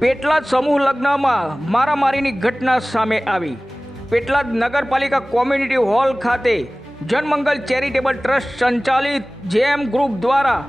પેટલાદ સમૂહ લગ્નમાં મારામારીની ઘટના સામે આવી. પેટલાદ નગરપાલિકા કોમ્યુનિટી હોલ ખાતે જનમંગલ ચેરિટેબલ ટ્રસ્ટ સંચાલિત જેએમ ગ્રુપ દ્વારા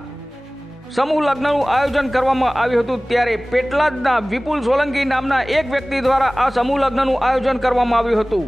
સમૂહ લગ્નનું આયોજન કરવામાં આવ્યું હતું ત્યારે પેટલાદના વિપુલ સોલંકી નામના એક વ્યક્તિ દ્વારા આ સમૂહ લગ્નનું આયોજન કરવામાં આવ્યું હતું.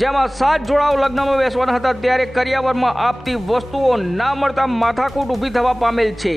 જેમાં સાત જોડાઓ લગ્નમાં બેસવાના હતા ત્યારે કરિયાવરમાં આપતી વસ્તુઓ ના મળતા માથાકૂટ ઊભી થવા પામેલ છે.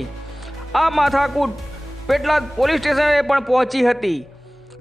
આ માથાકૂટ પેટલાદ પોલીસ સ્ટેશને પણ પહોંચી હતી.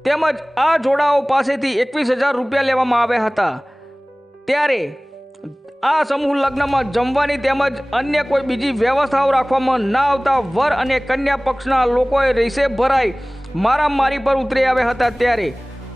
તેમજ આ જોડાઓ પાસેથી એકવીસ હજાર રૂપિયા લેવામાં આવ્યા હતા. ત્યારે આ સમૂહ લગ્નમાં જમવાની તેમજ અન્ય કોઈ બીજી વ્યવસ્થાઓ રાખવામાં ના આવતા વર અને કન્યા પક્ષના લોકોએ રીસે ભરાઈ મારામારી પર ઉતરી આવ્યા હતા ત્યારે.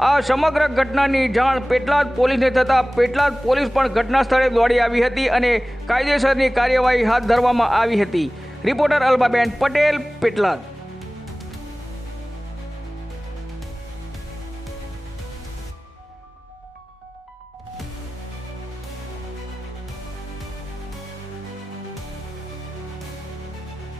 આ સમગ્ર ઘટનાની જાણ પેટલાદ પોલીસને થતાં પેટલાદ પોલીસ પણ ઘટના સ્થળે દોડી આવી હતી અને કાયદેસરની કાર્યવાહી હાથ ધરવામાં આવી હતી. રિપોર્ટર અલ્બાબેન પટેલ, પેટલાદ.